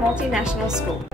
Multinational School.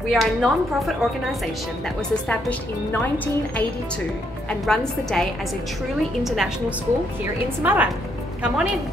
We are a non-profit organisation that was established in 1982 and runs the day as a truly international school here in Semarang. Come on in.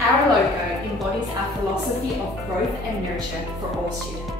Our logo embodies our philosophy of growth and nurture for all students.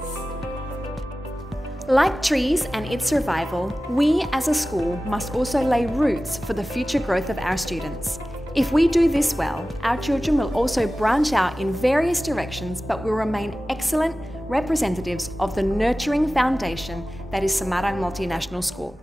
Like trees and its survival, we as a school must also lay roots for the future growth of our students. If we do this well, our children will also branch out in various directions but will remain excellent representatives of the nurturing foundation that is Semarang Multinational School.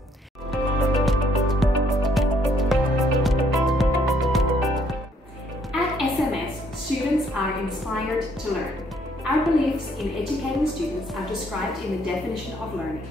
In educating students are described in the definition of learning.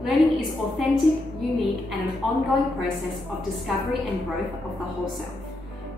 Learning is authentic, unique, and an ongoing process of discovery and growth of the whole self.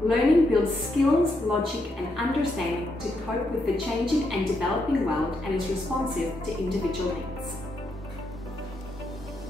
Learning builds skills, logic, and understanding to cope with the changing and developing world and is responsive to individual needs.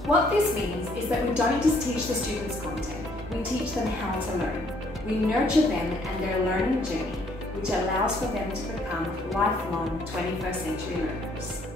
What this means is that we don't just teach the students content, we teach them how to learn. We nurture them and their learning journey, which allows for them to become lifelong 21st century learners.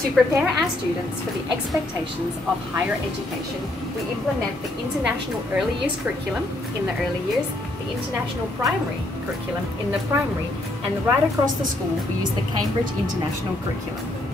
To prepare our students for the expectations of higher education, we implement the International Early Years curriculum in the early years, the International Primary curriculum in the primary, and right across the school we use the Cambridge International curriculum.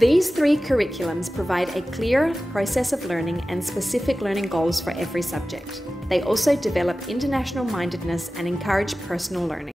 These three curriculums provide a clear process of learning and specific learning goals for every subject. They also develop international mindedness and encourage personal learning.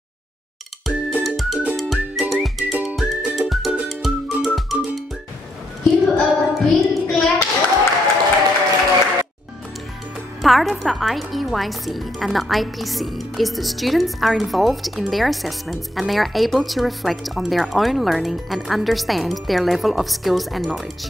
Part of the IEYC and the IPC is that students are involved in their assessments and they are able to reflect on their own learning and understand their level of skills and knowledge.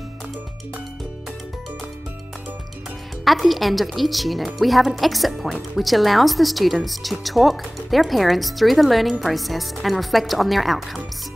At the end of each unit, we have an exit point which allows the students to talk their parents through the learning process and reflect on their outcomes.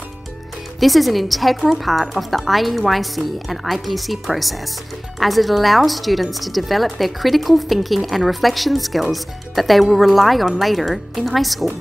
This is an integral part of the IEYC and IPC process as it allows students to develop their critical thinking and reflection skills that they will rely on later in high school.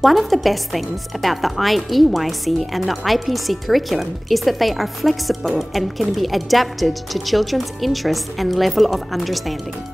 One of the best things about the IEYC and the IPC curriculum is that they are flexible and can be adapted to children's interests and level of understanding.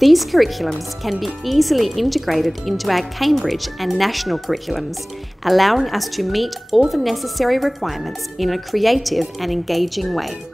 These curriculums can be easily integrated into our Cambridge and national curriculums, allowing us to meet all the necessary requirements in a creative and engaging way.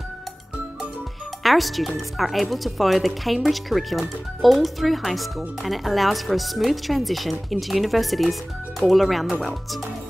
Our students are able to follow the Cambridge curriculum all through high school and it allows for a smooth transition into universities all around the world.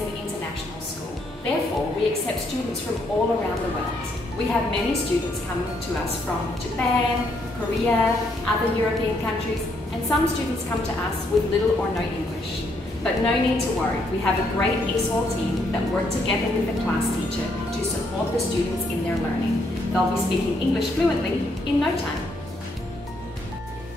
An international school. Therefore, we accept students from all around the world. We have many students coming to us from Japan, Korea, other European countries, and some students come to us with little or no English. But no need to worry, we have a great ESOL team that work together with the class teacher to support the students in their learning. They'll be speaking English fluently in no time.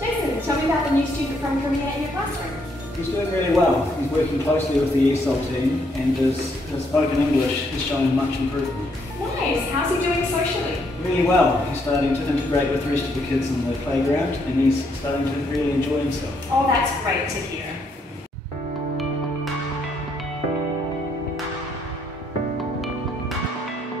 Jason, tell me about the new student from Korea in your classroom. He's doing really well. He's working closely with the ESOL team and his, his spoken English is showing much improvement. Nice, how's he doing socially? Really well. He's starting to integrate with the rest of the kids in the playground and he's starting to really enjoy himself. Oh, that's great to hear.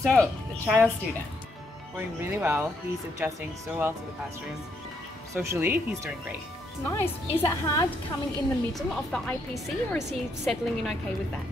So, the child student, going really well. He's adjusting so well to the classroom. Socially, he's doing great. Nice. Is it hard coming in the middle of the IPC or is he settling in okay with that?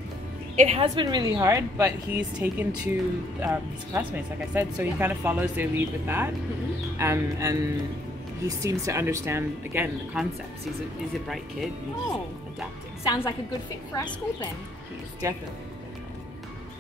It has been really hard, but he's taken to um, his classmates, like I said, so he kind of follows their lead with that. Um, and he seems to understand, again, the concepts. He's a, he's a bright kid. He's Oh. adapting. Sounds like a good fit for our school then. He's definitely.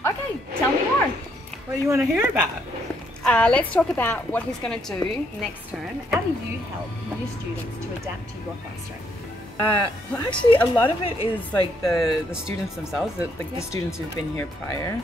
Okay, tell me more. What do you want to hear about? Uh, let's talk about what he's going to do next term. How do you help new students to adapt to your classroom? Uh, well, actually, a lot of it is like the the students themselves, the, like the students who've been here prior,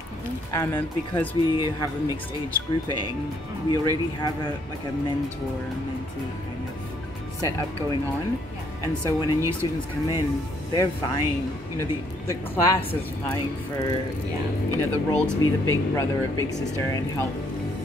um, and because we have a mixed age grouping, we already have a like a mentor, mentee kind of setup going on, and so when a new students come in, they're vying. You know, the the class is vying for you know the role to be the big brother or big sister and help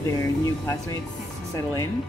their new classmates settle in.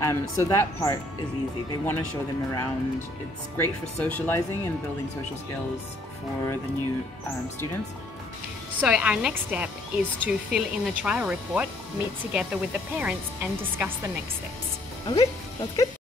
Um, so that part is easy. They want to show them around. It's great for socializing and building social skills for the new um, students. So, our next step is to fill in the trial report, meet together with the parents, and discuss the next steps. Okay, that's good.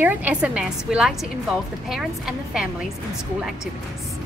Here at SMS, we like to involve the parents and the families in school activities.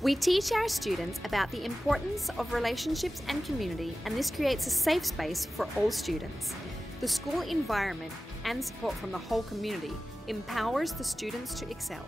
We teach our students about the importance of relationships and community, and this creates a safe space for all students. The school environment and support from the whole community empowers the students to excel.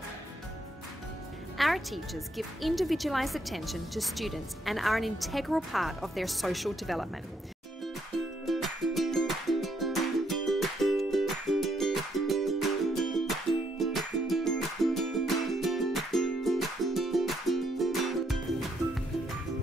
Our teachers give individualised attention to students and are an integral part of their social development.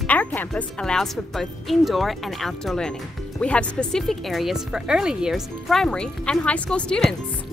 Our campus allows for both indoor and outdoor learning. We have specific areas for early years, primary, and high school students.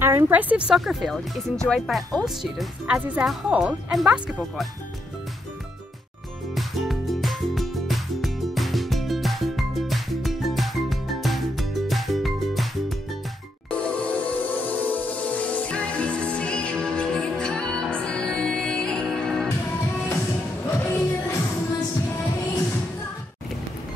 Our impressive soccer field is enjoyed by all students, as is our hall and basketball court.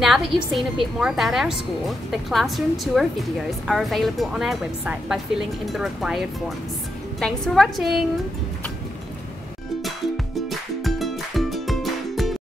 Now that you've seen a bit more about our school, the classroom tour videos are available on our website by filling in the required forms. Thanks for watching!